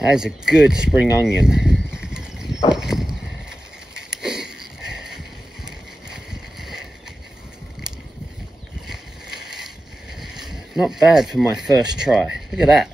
That's a good spring onion. Not bad for my first try. Look at that.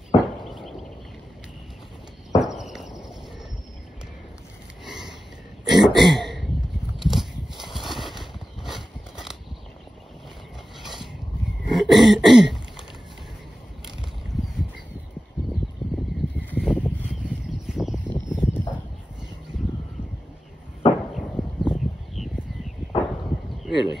Really?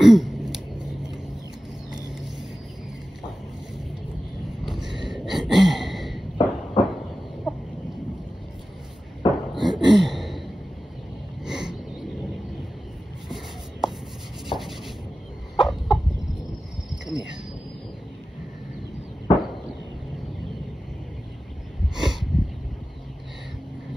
Come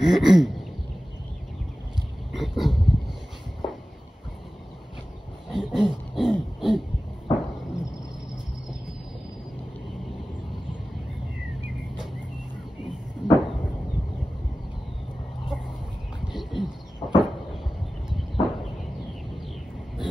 Mm-mm.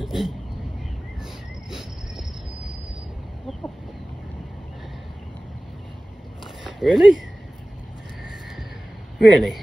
Really? Really?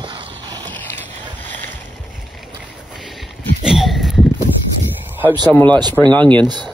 Hope someone likes spring onions.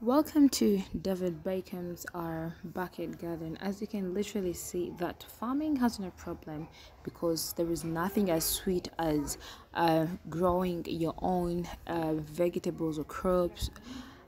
Welcome to David Beckham's our bucket garden. As you can literally see that farming has no problem because there is nothing as sweet as uh, growing your own uh, vegetables or crops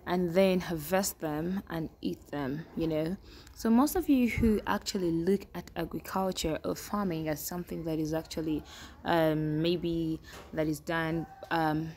and then harvest them and eat them you know? So most of you who actually look at agriculture or farming as something that is actually um, maybe that is done um,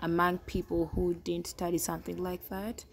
among people who didn't study something like that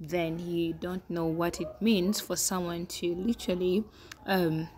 then you don't know what it means for someone to literally um,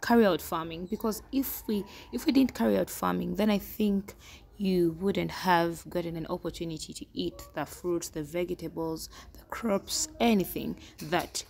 carry out farming. Because if we if we didn't carry out farming then i think you wouldn't have gotten an opportunity to eat the fruits, the vegetables, the crops, anything that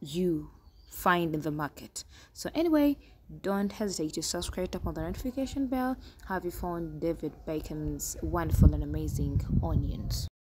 you find in the market. So, anyway, don't hesitate to subscribe, tap on the notification bell. Have you found David Beckham's wonderful and amazing onions?